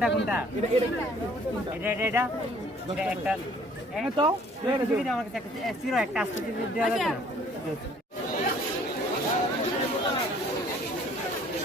কোনটা কোনটা? এটা এটা এটা? এটা এটা একটা এটা তো? একটা একটা আসতে দিবি দেওয়া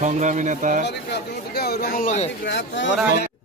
সংগ্রামী নেতা।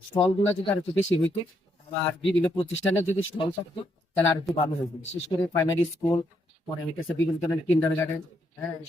স্টলগুলো যদি আর একটু বেশি হইতো আর বিভিন্ন প্রতিষ্ঠানে যদি স্টল থাকতো তাহলে আর একটু ভালো হইতো। বিশেষ করে প্রাইমারি স্কুল পরে হইতেছে বিভিন্ন ধরনের কিন্ডার গার্ডেন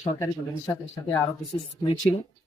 সরকারি কলেজের সাথে সাথে আরও কিছু স্কুল ছিল। হ্যাঁ,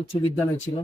উচ্চ বিদ্যালয় ছিল।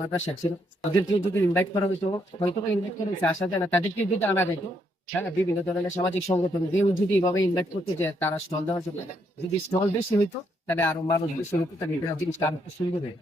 মাদ্রাসা ছিল। ওদেরকে যদি ইনভাইট করা হইতো হয়তো ইনভাইট করে আসা যায় না। তাদেরকে যদি আনা যেত হ্যাঁ বিভিন্ন ধরনের সামাজিক সংগঠন কেউ যদি এভাবে ইনভাইট করতে যে তারা স্টল দেওয়ার জন্য। যদি স্টল বেশি হইতো, তাহলে আরও মানুষ বেশি হইতো, তাহলে এটা জিনিসটা আরও সুন্দর হতো যে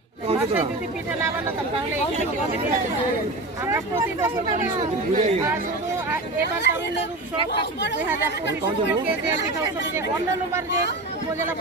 উপজেলা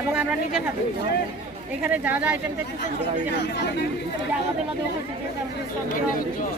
এবং আমরা নিজের হাতে এখানে যা যা আইটেম হাতে আমাদের মধ্যে উপস্থিত রয়েছে আমাদের শ্রদ্ধেয় সহকারী উপজেলা শিক্ষা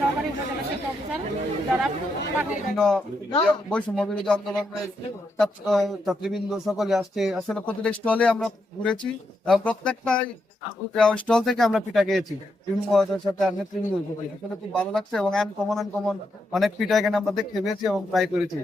অফিসার যারা পাঠিয়ে বিভিন্ন ছাত্র- সকলে আসছে। আসলে প্রতিটা স্টলে আমরা ঘুরেছি স্টল থেকে আমরা পিঠা খেয়েছি। আসলে খুব ভালো লাগছে এবং অনেক পিঠা এখানে আমরা দেখতে পেয়েছি এবং ট্রাই করেছি।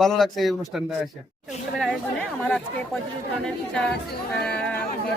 ভালো লাগছে এই অনুষ্ঠানটা এসে। উৎসবের আয়োজনে আমার আজকে পঁয়ত্রিশ ধরনের পিঠা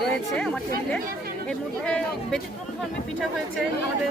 রয়েছে আমার টেবিলে। এর মধ্যে ব্যতিক্রম ধর্মী পিঠা হয়েছে আমাদের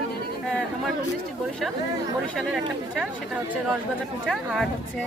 আমার হোম ডিস্ট্রিক্ট বরিশাল। বরিশালের একটা পিঠা, সেটা হচ্ছে রসগোল্লা পিঠা আর হচ্ছে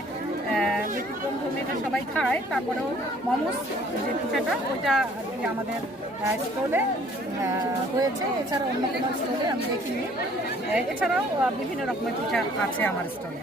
ব্যতিক্রম ধর্মী এটা সবাই খায়। তারপরেও মোমোস যে পিঠাটা, ওইটা আমাদের স্টলে হয়েছে। এছাড়া অন্য কোনো স্টলে আমি দেখিনি। এছাড়াও বিভিন্ন রকমের পিঠা আছে আমার স্টলে।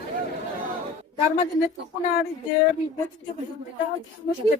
তার মাঝে নেত্রকোনার যে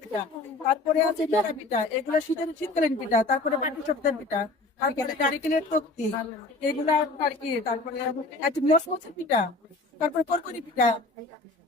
পিঠা। তারপরে আছে বেড়া পিঠা। এগুলো শীতের শীতকালীন পিঠা, তারপরে বাটি সপ্তাহের পিঠা। তারপরে নারিকেলের তক্তি, এগুলা আর কি, তারপরে মসমসের পিঠা, তারপরে করকরি পিঠা।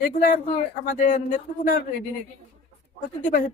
এগুলা আমাদের নেত্রকোনার ঐতিহ্যবাহী